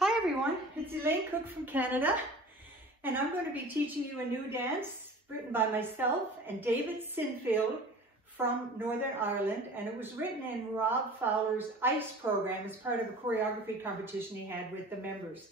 Hi everyone, it's Elaine Cook from Canada and I'm going to be teaching you a new dance written by myself and David Sinfield from Northern Ireland and it was written in Rob Fowler's ICE program as part of a choreography competition he had with the members.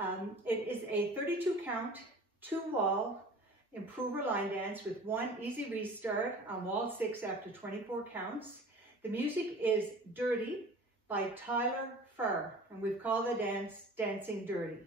Um, it is a 32 count, two wall improver line dance with one easy restart on wall six after 24 counts. The music is Dirty by Tyler Farr, and we've called the dance Dancing Dirty.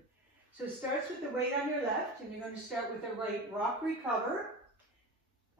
So it starts with the weight on your left, and you're going to start with a right rock recover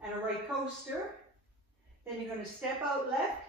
and a right coaster. Then you're going to step out left,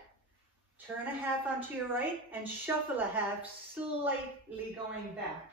turn a half onto your right, and shuffle a half slightly going back.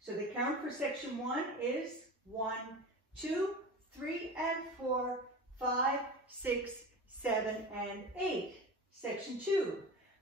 So the count for section one is one, two, three, and four, five, six, seven, and eight. Section two,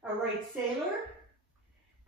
a right sailor,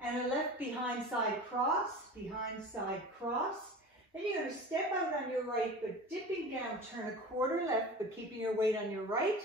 and a left behind side cross, behind side cross. Then you're going to step out on your right, but dipping down, turn a quarter left, but keeping your weight on your right,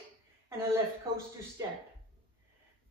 and a left coaster step.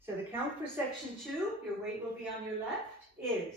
So the count for section two, your weight will be on your left, is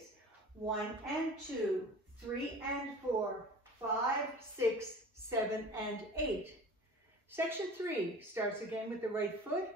one and two, three and four, five, six, seven, and eight. Section three starts again with the right foot,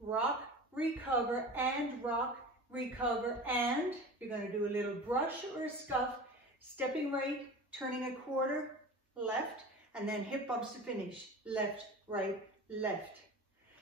rock, recover, and rock, recover, and you're going to do a little brush or a scuff, stepping right, turning a quarter, left, and then hip bumps to finish, left, right, left.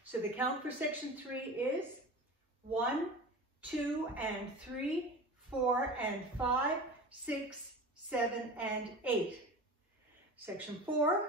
So the count for section three is one, two, and three, four, and five, six, seven, and eight. Section four,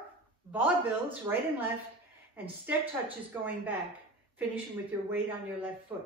vaudevilles, right and left, and step touches going back, finishing with your weight on your left foot.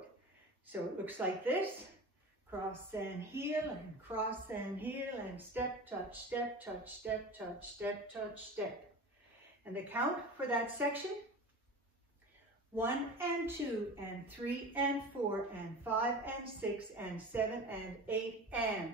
So it looks like this. Cross and heel and cross and heel and step, touch, step, touch, step, touch, step, touch, step. And the count for that section, one and two and three and four and five and six and seven and eight and.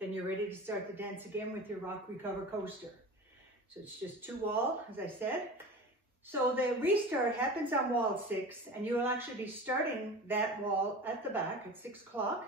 Then you're ready to start the dance again with your rock recover coaster. So it's just two wall, as I said. So the restart happens on wall six, and you will actually be starting that wall at the back at six o'clock,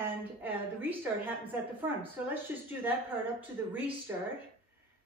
and uh, the restart happens at the front. So let's just do that part up to the restart,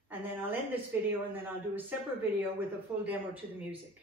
and then I'll end this video, and then I'll do a separate video with a full demo to the music.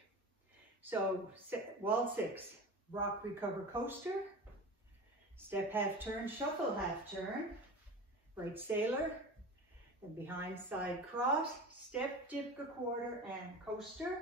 So wall six, rock, recover, coaster, step half turn, shuffle half turn, right sailor, behind side cross, step, dip a quarter, and coaster.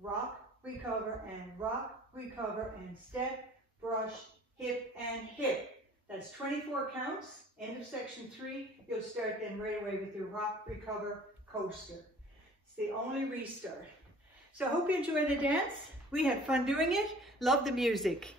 Rock, recover, and rock, recover, and step, brush, hip, and hip. That's 24 counts. End of section three. You'll start then right away with your rock, recover, coaster. It's the only restart. So I hope you enjoyed the dance. We had fun doing it. Love the music.